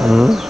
嗯。